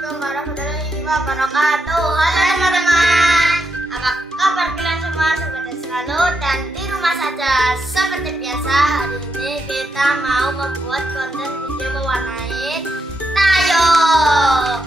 Assalamualaikum warahmatullahi wabarakatuh. Halo teman-teman, apa kabar kalian semua? Semoga selalu dan di rumah saja. Seperti biasa, hari ini kita mau membuat konten video mewarnai tayo.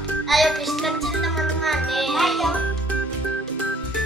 Tayo bis kecil teman-teman nih. Tayo.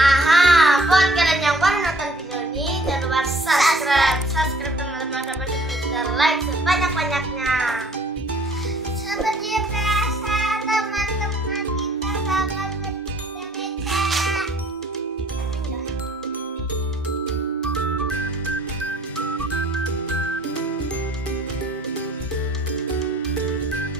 Aha, buat kalian yang baru nonton video ini, jangan lupa subscribe, subscribe teman-teman dapat dan like sebanyak-banyaknya.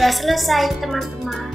Sudah selesai teman-teman.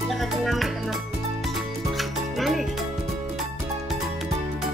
Dapat nama teman. Mana?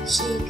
Si.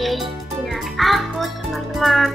Tidak aku teman-teman.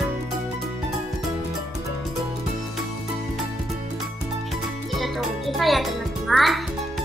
Kita tunggu kita ya teman-teman.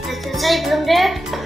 Sudah selesai belum deh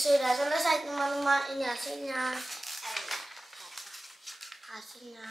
sudah selesai teman-teman ini hasilnya. Hasilnya.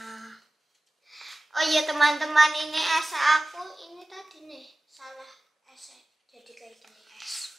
Oh iya teman-teman ini es aku ini tadi nih salah es jadi kayak gini es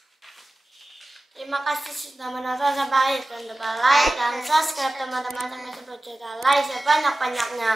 terima kasih sudah menonton sampai akhir. Jangan lupa like dan subscribe teman-teman sampai sebut juta like sebanyak-banyaknya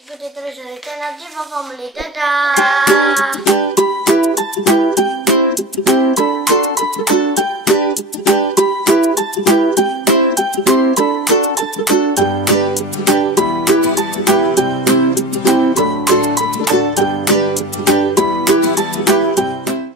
ikuti terus dari channel Jiva Family dadah